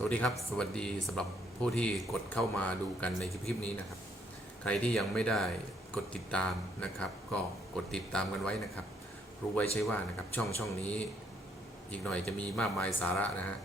สวัสดีครับ สวัสดีสำหรับผู้ที่กดเข้ามาดูกันในคลิปนี้นะครับ ใครที่ยังไม่ได้กดติดตามนะครับ ก็กดติดตามกันไว้นะครับ รู้ไว้ใช่ว่านะครับช่องช่องนี้ อีกหน่อยจะมีมากมายสาระนะฮะ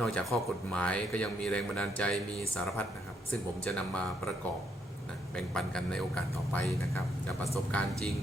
นอกจากข้อกฎหมายก็ยังมีแรงบันดาลใจมีสารพัดนะครับ ซึ่งผมจะนำมาประกอบนะแบ่งปันกันในโอกาสต่อไปนะครับจากประสบการณ์จริง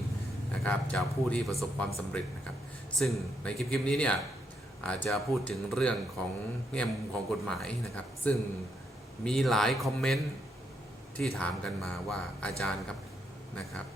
นะครับจากผู้ที่ประสบความสำเร็จนะครับ ซึ่งในคลิปคลิปนี้เนี่ย อาจจะพูดถึงเรื่องของแง่มุมของกฎหมายนะครับ ซึ่งมีหลายคอมเมนต์ที่ถามกันมาว่าอาจารย์ครับนะครับ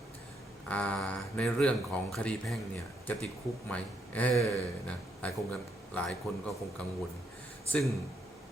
ในเรื่องของคดีแพ่งเนี่ยจะติดคุกไหมเออนะหลายคนกันหลายคนก็คงกังวล ซึ่ง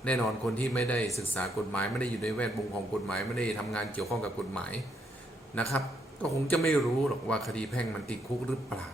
แน่นอนคนที่ไม่ได้ศึกษากฎหมาย ไม่ได้อยู่ในแวดวงของกฎหมาย ไม่ได้ทำงานเกี่ยวข้องกับกฎหมายนะครับ ก็คงจะไม่รู้หรอกว่าคดีแพ่งมันติดคุกหรือเปล่า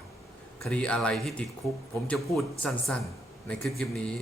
คดีอะไรที่ติดคุก ผมจะพูดสั้น ๆ ในคลิปคลิปนี้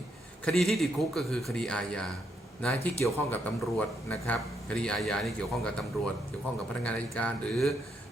คดีที่ติดคุกก็คือคดีอาญานะที่เกี่ยวข้องกับตำรวจนะครับคดีอาญานี่เกี่ยวข้องกับตำรวจ เกี่ยวข้องกับพนักงานอัยการ หรือ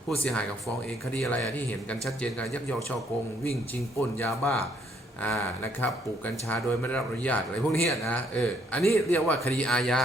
ผู้เสียหายกับฟ้องเองคดีอะไรที่เห็นกันชัดเจนการยักยอกช่อโกงวิ่งชิงปล้นยาบ้าอ่านะครับปลูกกัญชาโดยไม่ได้รับอนุญาตอะไรพวกนี้นะเอออันนี้เรียกว่าคดีอาญา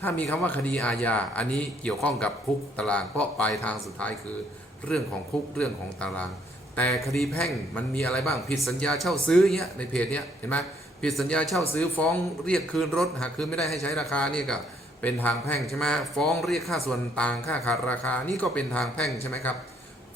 ถ้ามีคำว่าคดีอาญาอันนี้เกี่ยวข้องกับคุกตารางเพราะปลายทางสุดท้ายคือเรื่องของคุกเรื่องของตาราง แต่คดีแพ่งมันมีอะไรบ้างผิดสัญญาเช่าซื้อเงี้ยในเพจเนี้ยเห็นไหมผิดสัญญาเช่าซื้อฟ้องเรียกคืนรถหากคืนไม่ได้ให้ใช้ราคานี่ก็เป็นทางแพ่งใช่ไหมฟ้องเรียกค่าส่วนต่างค่าขาดราคานี่ก็เป็นทางแพ่งใช่ไหมครับ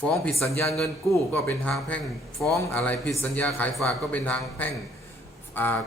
ฟ้องผิดสัญญาเงินกู้ก็เป็นทางแพ่ง ฟ้องอะไรผิดสัญญาขายฝากก็เป็นทางแพ่ง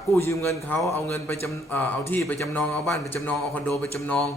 กู้ยืมเงินเขาเอาเงินไปจำเอาที่ไปจำนองเอาบ้านไปจำนองเอาคอนโดไปจำนอง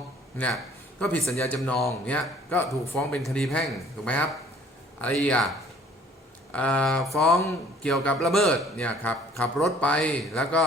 เนี่ยก็ผิดสัญญาจำนองเนี่ยก็ถูกฟ้องเป็นคดีแพ่งถูกไหมครับอะไรอีกอะ ฟ้องเกี่ยวกับระเบิดเนี่ยครับขับรถไปแล้วก็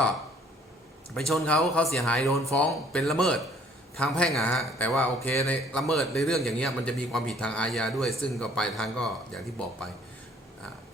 ไปชนเขาเขาเสียหายโดนฟ้องเป็นละเมิดทางแพ่งอะฮะแต่ว่าโอเคในละเมิดในเรื่องอย่างเงี้ยมันจะมีความผิดทางอาญาด้วย ซึ่งก็ไปลายทางก็อย่างที่บอกไป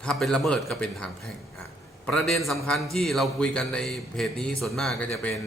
ถ้าเป็นละเมิดก็เป็นทางแพ่งอะประเด็นสำคัญที่เราคุยกันในเพจนี้ส่วนมากก็จะเป็น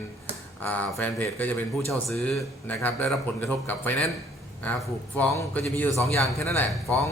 แฟนเพจก็จะเป็นผู้เช่าซื้อนะครับได้รับผลกระทบกับไฟแนนซ์นะถูกฟ้องก็จะมีอยู่สองอย่างแค่นั้นแหละฟ้อง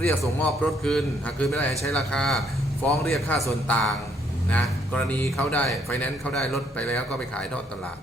เรียกส่งมอบรถคืนหากคืนไม่ได้ใช้ราคา ฟ้องเรียกค่าส่วนต่างนะกรณีเขาได้ไฟแนนซ์เขาได้รถไปแล้วก็ไปขายทอดตลาด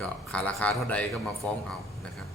ก็ขาดราคาเท่าใดก็มาฟ้องเอานะครับ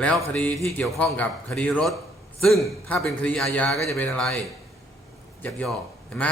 แล้วคดีที่เกี่ยวข้องกับคดีรถ ซึ่งถ้าเป็นคดีอาญาก็จะเป็นอะไร ยักยอกเห็นไหม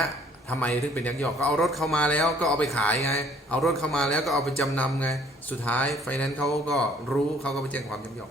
ทำไมถึงเป็นยักยอกก็เอารถเข้ามาแล้วก็เอาไปขายไง เอารถเข้ามาแล้วก็เอาไปจำนำไง สุดท้ายไฟแนนซ์เขาก็รู้เขาก็ไปแจ้งความยักยอก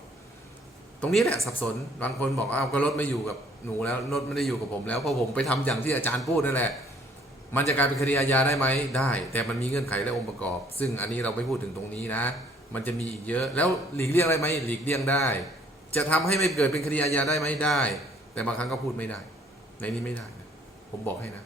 ตรงนี้แหละสับสนบางคนบอกอ้าวก็รถไม่อยู่กับหนูแล้วรถไม่ได้อยู่กับผมแล้วเพราะผมไปทำอย่างที่อาจารย์พูดนั่นแหละ มันจะกลายเป็นคดีอาญาได้ไหมได้ แต่มันมีเงื่อนไขและองค์ประกอบ ซึ่งอันนี้เราไม่พูดถึงตรงนี้นะ มันจะมีอีกเยอะแล้วหลีกเลี่ยงได้ไหมหลีกเลี่ยงได้ จะทำให้ไม่เกิดเป็นคดีอาญาได้ไหมได้ แต่บางครั้งก็พูดไม่ได้ ในนี้ไม่ได้นะผมบอกให้นะ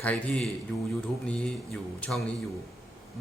ใครที่ดู YouTube นี้อยู่ช่องนี้อยู่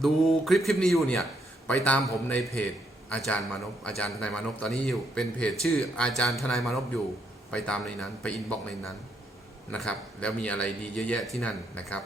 ดูคลิปคลิปนี้อยู่เนี่ยไปตามผมในเพจ อาจารย์มานพอาจารย์ทนายมานพตอนนี้อยู่เป็นเพจชื่ออาจารย์ทนายมานพอยู่ไปตามในนั้นไปอินบ็อกในนั้นนะครับแล้วมีอะไรดีเยอะแยะที่นั่นนะครับ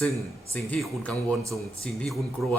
ซึ่งสิ่งที่คุณกังวลสิ่งสิ่งที่คุณกลัว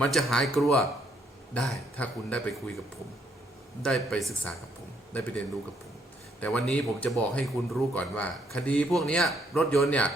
มันจะหายกลัวได้ถ้าคุณได้ไปคุยกับผม ได้ไปศึกษากับผม ได้ไปเรียนรู้กับผม แต่วันนี้ผมจะบอกให้คุณรู้ก่อนว่า คดีพวกนี้รถยนต์เนี่ย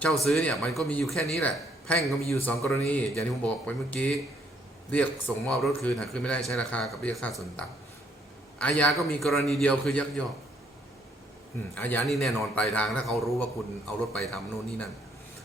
เช่าซื้อเนี่ยมันก็มีอยู่แค่นี้แหละแพ่งก็มีอยู่สองกรณี อย่างที่ผมบอกไปเมื่อกี้ เรียกส่งมอบรถคืนหากคืนไม่ได้ใช้ราคากับเรียกค่าส่วนต่างอาญาก็มีกรณีเดียวคือยักยอกอาญานี่แน่นอนปลายทางถ้าเขารู้ว่าคุณเอารถไปทำโน่นนี่นั่น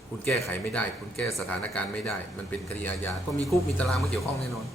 คุณแก้ไขไม่ได้ คุณแก้สถานการณ์ไม่ได้ มันเป็นคดีอาญาก็มีคุกมีตารางมาเกี่ยวข้องแน่นอน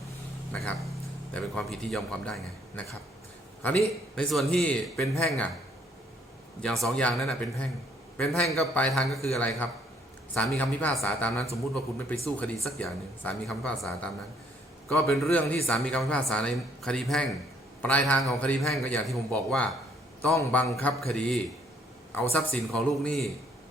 นะครับ แต่เป็นความผิดที่ยอมความได้ไงนะครับ คราวนี้ในส่วนที่เป็นแพ่งอะ อย่างสองอย่างนั้นนะเป็นแพ่ง เป็นแพ่งก็ปลายทางก็คืออะไรครับศาลมีคำพิพากษาตามนั้น สมมุติว่าคุณไม่ไปสู้คดีสักอย่างหนึ่งศาลมีคำพิพากษาตามนั้น ก็เป็นเรื่องที่ศาลมีคำพิพากษาในคดีแพ่ง ปลายทางของคดีแพ่งก็อย่างที่ผมบอกว่า ต้องบังคับคดี เอาทรัพย์สินของลูกหนี้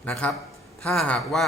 นะครับ ถ้าหากว่า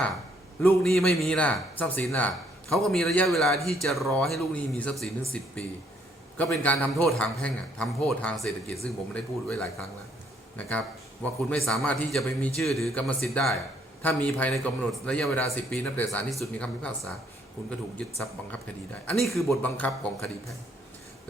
ลูกหนี้ไม่มีล่ะทรัพย์สินล่ะเขาก็มีระยะเวลาที่จะรอให้ลูกหนี้มีทรัพย์สินถึงสิปี ก็เป็นการทำโทษทางแพ่งอะทำโทษทางเศรษฐกิจซึ่งผมได้พูดไว้หลายครั้งแล้วนะครับ ว่าคุณไม่สามารถที่จะไปมีชื่อถือกรรมสิทธิ์ได้ ถ้ามีภายในกำหนดระยะเวลา 10 ปีนับแต่ศาลที่สุดมีคำพิพากษา คุณก็ถูกยึดทรัพย์บังคับคดีได้ อันนี้คือบทบังคับของคดีแพ่ง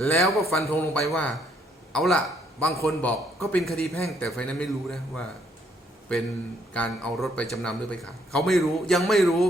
แล้วก็ฟันธงลงไปว่า เอาละบางคนบอกก็เป็นคดีแพ่ง แต่ไฟนั้นไม่รู้นะว่า เป็นการเอารถไปจำนำหรือไปขายเขาไม่รู้ยังไม่รู้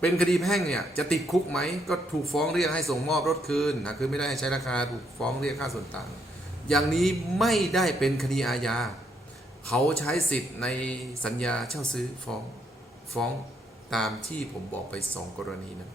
เป็นคดีแพ่งเนี่ยจะติดคุกไหมก็ถูกฟ้องเรียกให้ส่งมอบรถคืนนะคือไม่ได้ใช้ราคาถูกฟ้องเรียกค่าส่วนต่าง อย่างนี้ไม่ได้เป็นคดีอาญาเขาใช้สิทธิ์ในสัญญาเช่าซื้อฟ้องฟ้อง ตามที่ผมบอกไปสองกรณีนั้น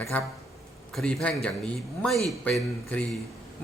นะครับ คดีแพ่งอย่างนี้ไม่เป็นคดี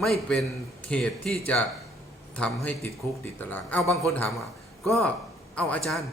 ไม่เป็นเหตุที่จะทำให้ติดคุกติดตาราง เอาบางคนถามว่าก็เอาอาจารย์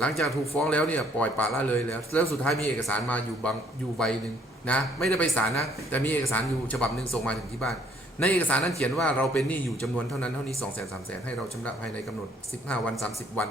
หลังจากถูกฟ้องแล้วเนี่ยปล่อยปละละเลยแล้ว แล้วสุดท้ายมีเอกสารมาอยู่บางอยู่ใบหนึ่งนะไม่ได้ไปศาลนะ แต่มีเอกสารอยู่ฉบับหนึ่งส่งมาถึงที่บ้าน ในเอกสารนั้นเขียนว่าเราเป็นหนี้อยู่จำนวนเท่านั้นเท่านี้2 0 0 0 0 3 0 0 0ให้เราชำระภายในกำหนด 15 วัน 30 วัน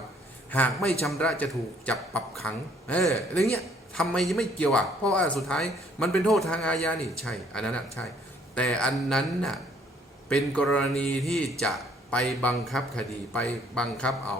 หากไม่ชำระจะถูกจับปรับขัง เอออะไรเงี้ยทำไมยังไม่เกี่ยวอะ เพราะว่าสุดท้ายมันเป็นโทษทางอาญานี่ใช่ อันนั้นใช่ แต่อันนั้นน่ะเป็นกรณีที่จะไปบังคับคดีไปบังคับเอา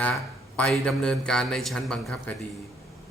นะ ไปดำเนินการในชั้นบังคับคดี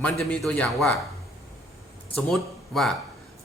มันจะมีตัวอย่างว่า สมมติว่า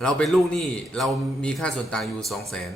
เราเป็นลูกหนี้เรามีค่าส่วนต่างอยู่2 0 0 0 0น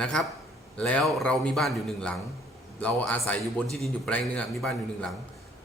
นะครับ แล้วเรามีบ้านอยู่หนึ่งหลัง เราอาศัยอยู่บนที่ดินอยู่แปลงหนึงมีบ้านอยู่หนึ่งหลัง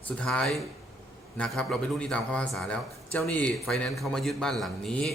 สุดท้ายนะครับเราเป็นลูกหนี้ตามคำพิพากษาแล้ว เจ้าหนี้ไฟแนนซ์เข้ามายึดบ้านหลังนี้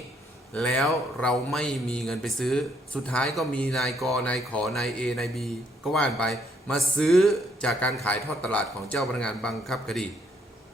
แล้วเราไม่มีเงินไปซื้อ สุดท้ายก็มีนายกนายขอนายเอนายบีก็ว่านไป มาซื้อจากการขายทอดตลาดของเจ้าพนักงานบังคับคดี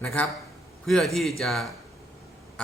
นะครับ เพื่อที่จะ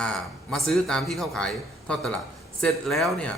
ามาซื้อตามที่เข้าขายทอดตลาด เสร็จแล้วเนี่ย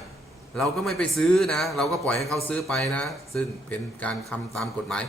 เราก็ไม่ไปซื้อนะ เราก็ปล่อยให้เขาซื้อไปนะ ซึ่งเป็นการคำตามกฎหมาย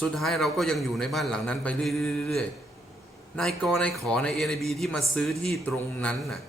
สุดท้ายเราก็ยังอยู่ในบ้านหลังนั้นไปเรื่อยๆนายกนายขอนายเอนายบีที่มาซื้อที่ตรงนั้นน่ะ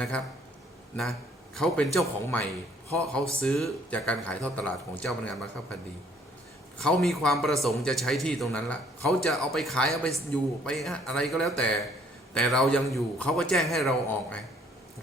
นะครับนะเขาเป็นเจ้าของใหม่ เพราะเขาซื้อจากการขายทอดตลาดของเจ้าพนักงานบังคับคดีเขามีความประสงค์จะใช้ที่ตรงนั้นละเขาจะเอาไปขายเอาไปอยู่ไปอะไรก็แล้วแต่ แต่เรายังอยู่เขาก็แจ้งให้เราออกไง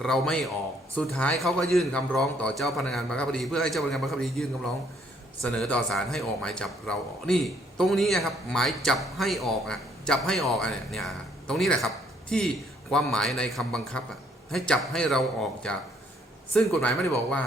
เราไม่ออก สุดท้ายเขาก็ยื่นคำร้องต่อเจ้าพนักงานบังคับคดี เพื่อให้เจ้าพนักงานบังคับคดียื่นคำร้อง เสนอต่อศาลให้ออกหมายจับเราออกนี่ ตรงนี้นะครับหมายจับให้ออกอะจับให้ออกอะเนี่ยเนี่ยตรงนี้แหละครับที่ความหมายในคำบังคับอะให้จับให้เราออกจาก ซึ่งกฎหมายไม่ได้บอกว่า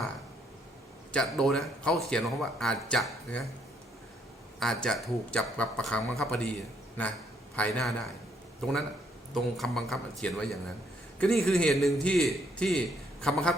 จะโดนนะเขาเขียนเขาว่าอาจจะนะอาจจะถูกจับกับประคังบังคับคดีนะภายหน้าได้ ตรงนั้นตรงคำบังคับเขียนไว้อย่างนั้น ก็นี่คือเหตุหนึ่งที่ที่คำบังคับ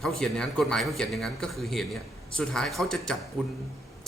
เขาเขียนอย่างนั้น กฎหมายเขาเขียนอย่างนั้น ก็คือเหตุเนี้ย สุดท้ายเขาจะจับคุณ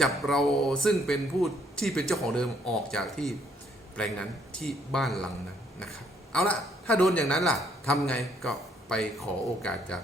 จับเราซึ่งเป็นผู้ที่เป็นเจ้าของเดิมออกจากที่แปลงนั้นที่บ้านหลังนั้นนะครับ เอาละถ้าโดนอย่างนั้นล่ะทำไงก็ไปขอโอกาสจาก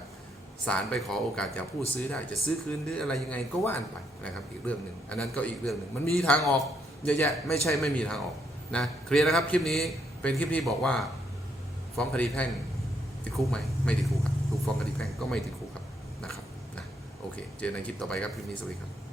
ศาลไปขอโอกาสจากผู้ซื้อได้จะซื้อคืนหรืออะไรยังไงก็ว่านไปนะครับ อีกเรื่องหนึ่งอันนั้นก็อีกเรื่องหนึ่งมันมีทางออกเยอะแยะไม่ใช่ไม่มีทางออกนะเคลียร์นะครับคลิปนี้เป็นคลิปที่บอกว่า ฟ้องคดีแพ่งติดคุกไหมไม่ติดคุกครับถูกฟ้องคดีแพ่งก็ไม่ติดคุกครับ โอเค เจอในคลิปต่อไปครับคลิปนี้สวัสดีครับ